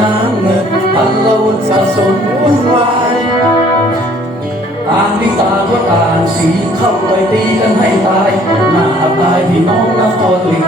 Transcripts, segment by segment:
น้ำเงินพันละวนสับสนวุ่นวายต่างที่ตาก็ต่างสีเข้าไปตีกันให้ตายหน้าอับอายพี่น้องนครลิง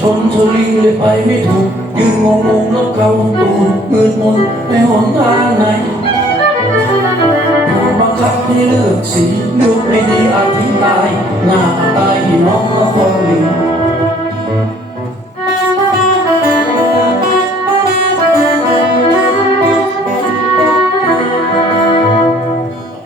ชนชลิงเลยไปไม่ถูก ยืนงงงแล้วเกาตูดมืดมนในหนทางไหน กสีลูกไม่ดีอาธิบายหน้าตายน้องคนหนึ่ง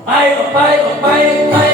ไปก็ไปออกไป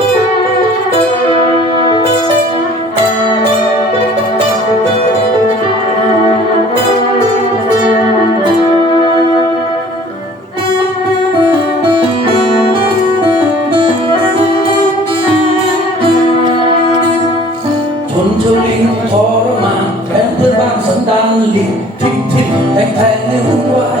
คนเชลิงทรมานแทนเพื่อบ้านสันดานหลีงทิ้งทิ้งแทงแทงในหุ้นวาย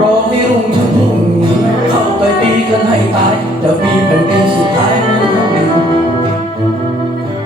รอให้รุ่งถึงพรุ่งนี้เข้าไปตีกันให้ตายจะมีเป็นเดือนสุดท้าย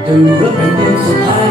จะเหลือเป็นเดือนสุดท้าย